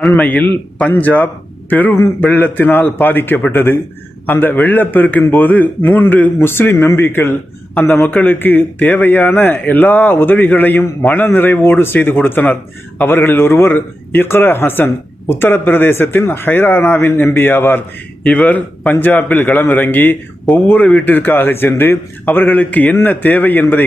அண்மையில் பஞ்சாப் பெரும் வெள்ளத்தினால் பாதிக்கப்பட்டது. அந்த வெள்ளப்பெருக்கின் போது மூன்று முஸ்லிம் எம்பிக்கள் அந்த மக்களுக்கு தேவையான எல்லா உதவிகளையும் மனநிறைவோடு செய்து கொடுத்தனர். அவர்களில் ஒருவர் இக்ர ஹசன் உத்தரப்பிரதேசத்தின் ஹைரானாவின் எம்பி ஆவார். இவர் பஞ்சாபில் களமிறங்கி ஒவ்வொரு வீட்டிற்காக சென்று அவர்களுக்கு என்ன தேவை என்பதை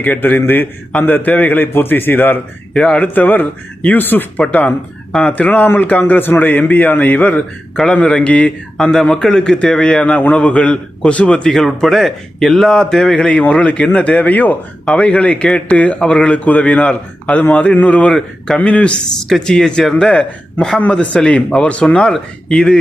கேட்டறிந்து அந்த தேவைகளை பூர்த்தி செய்தார். அடுத்தவர் யூசுப் பட்டான். திரிணாமுல் காங்கிரசினுடைய எம்பியான இவர் களமிறங்கி அந்த மக்களுக்கு தேவையான உணவுகள் கொசுபத்திகள் உட்பட எல்லா தேவைகளையும் அவர்களுக்கு என்ன தேவையோ அவைகளை கேட்டு அவர்களுக்கு உதவினார். அது மாதிரி இன்னொருவர் கம்யூனிஸ்ட் கட்சியைச் சேர்ந்த முகமது சலீம். அவர் சொன்னார் இது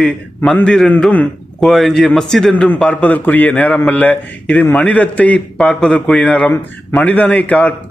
மந்திரென்றும் என்றும் மஸ்ஜித் என்றும் பார்ப்பதற்குரிய நேரம் அல்ல இது மனிதத்தை பார்ப்பதற்குரிய நேரம். மனிதனை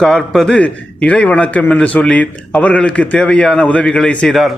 காற்பது இறை வணக்கம் என்று சொல்லி அவர்களுக்கு தேவையான உதவிகளை செய்தார்.